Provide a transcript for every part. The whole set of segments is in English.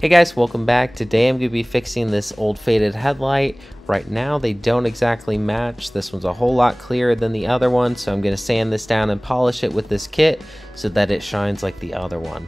Hey guys, welcome back. Today I'm going to be fixing this old faded headlight. Right now they don't exactly match. This one's a whole lot clearer than the other one, so I'm going to sand this down and polish it with this kit so that it shines like the other one.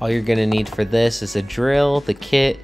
All you're going to need for this is a drill, the kit,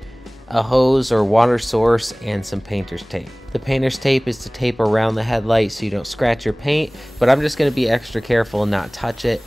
a hose or water source, and some painter's tape. The painter's tape is to tape around the headlight so you don't scratch your paint, but I'm just going to be extra careful and not touch it.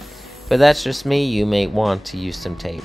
But that's just me, you may want to use some tape.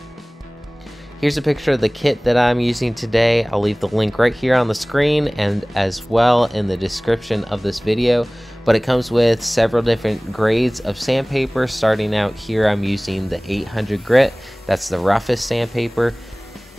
Here's a picture of the kit that I'm using today. I'll leave the link right here on the screen and as well in the description of this video. But it comes with several different grades of sandpaper. Starting out here, I'm using the 800 grit. That's the roughest sandpaper.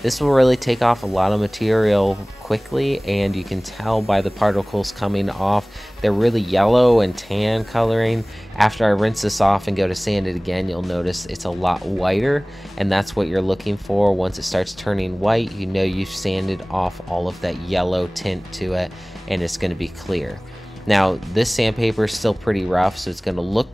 This will really take off a lot of material quickly and you can tell by the particles coming off. They're really yellow and tan coloring. After I rinse this off and go to sand it again you'll notice it's a lot whiter and that's what you're looking for. Once it starts turning white you know you've sanded off all of that yellow tint to it and it's going to be clear. Now this sandpaper is still pretty rough so it's going to look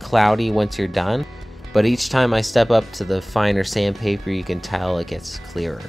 cloudy once you're done but each time I step up to the finer sandpaper you can tell it gets clearer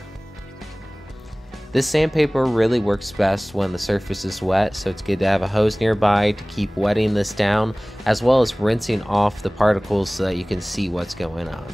this sandpaper really works best when the surface is wet, so it's good to have a hose nearby to keep wetting this down, as well as rinsing off the particles so that you can see what's going on.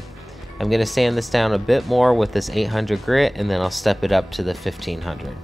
I'm going to sand this down a bit more with this 800 grit, and then I'll step it up to the 1500.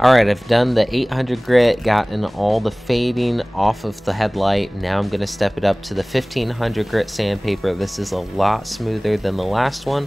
Alright, I've done the 800 grit, gotten all the fading off of the headlight. Now I'm going to step it up to the 1500 grit sandpaper. This is a lot smoother than the last one.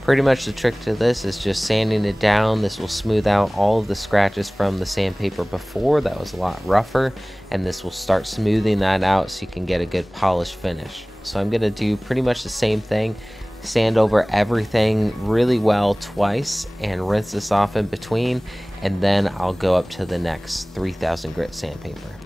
Pretty much the trick to this is just sanding it down. This will smooth out all of the scratches from the sandpaper before. That was a lot rougher. And this will start smoothing that out so you can get a good polished finish. So I'm going to do pretty much the same thing sand over everything really well twice and rinse this off in between and then I'll go up to the next 3000 grit sandpaper.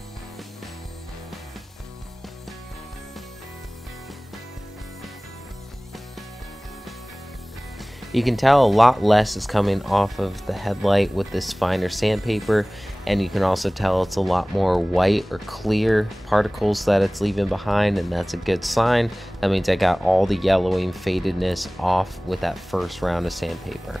You can tell a lot less is coming off of the headlight with this finer sandpaper and you can also tell it's a lot more white or clear particles that it's leaving behind and that's a good sign. That means I got all the yellowing fadedness off with that first round of sandpaper.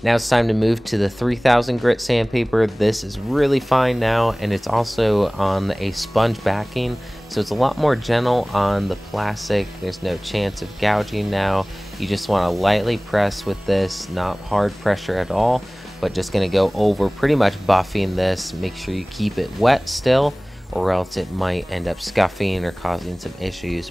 Now it's time to move to the 3000 grit sandpaper. This is really fine now and it's also on a sponge backing so it's a lot more gentle on the plastic. There's no chance of gouging now. You just want to lightly press with this, not hard pressure at all, but just going to go over pretty much buffing this. Make sure you keep it wet still or else it might end up scuffing or causing some issues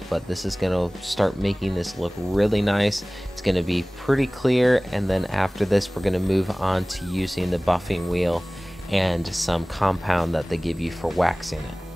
but this is going to start making this look really nice. It's going to be pretty clear and then after this we're going to move on to using the buffing wheel and some compound that they give you for waxing it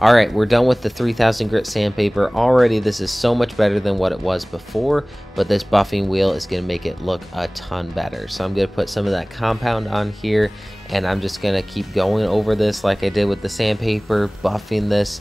Alright, we're done with the 3000 grit sandpaper. Already this is so much better than what it was before, but this buffing wheel is going to make it look a ton better. So I'm going to put some of that compound on here, and I'm just going to keep going over this like I did with the sandpaper, buffing this.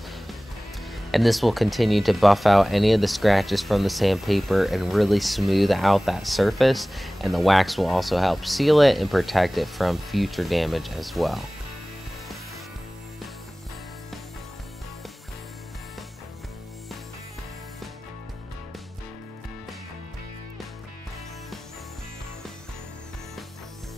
And this will continue to buff out any of the scratches from the sandpaper and really smooth out that surface. And the wax will also help seal it and protect it from future damage as well.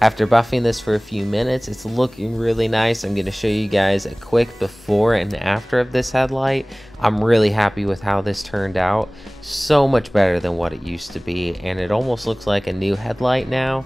After buffing this for a few minutes, it's looking really nice. I'm going to show you guys a quick before and after of this headlight. I'm really happy with how this turned out. So much better than what it used to be, and it almost looks like a new headlight now.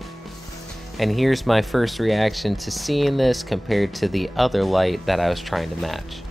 And here's my first reaction to seeing this compared to the other light that I was trying to match.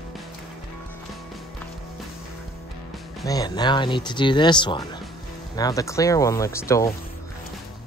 Man, now I need to do this one. Now the clear one looks dull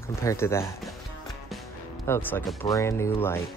compared to that. That looks like a brand new light.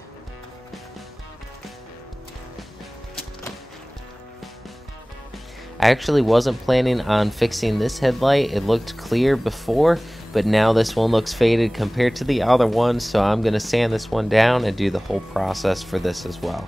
I actually wasn't planning on fixing this headlight. It looked clear before, but now this one looks faded compared to the other one, so I'm to sand this one down and do the whole process for this as well.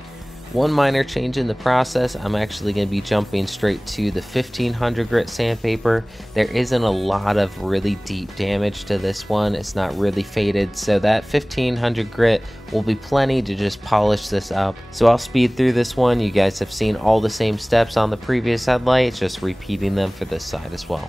One minor change in the process, I'm actually going to be jumping straight to the 1500 grit sandpaper. There isn't a lot of really deep damage to this one. It's not really faded, so that 1500 grit will be plenty to just polish this up. So I'll speed through this one. You guys have seen all the same steps on the previous headlights, just repeating them for this side as well.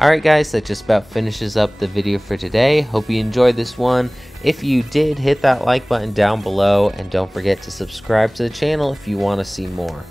Alright guys, that just about finishes up the video for today. Hope you enjoyed this one. If you did, hit that like button down below and don't forget to subscribe to the channel if you want to see more.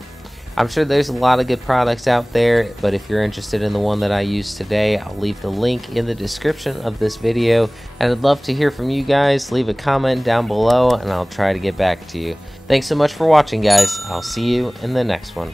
I'm sure there's a lot of good products out there, but if you're interested in the one that I use today, I'll leave the link in the description of this video. And I'd love to hear from you guys. Leave a comment down below and I'll try to get back to you. Thanks so much for watching guys. I'll see you in the next one.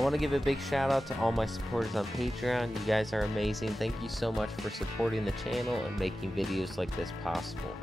I want to give a big shout out to all my supporters on Patreon. You guys are amazing. Thank you so much for supporting the channel and making videos like this possible.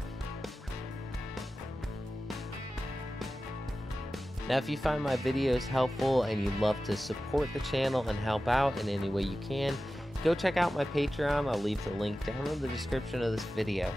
Now if you find my videos helpful and you'd love to support the channel and help out in any way you can, go check out my Patreon. I'll leave the link down in the description of this video.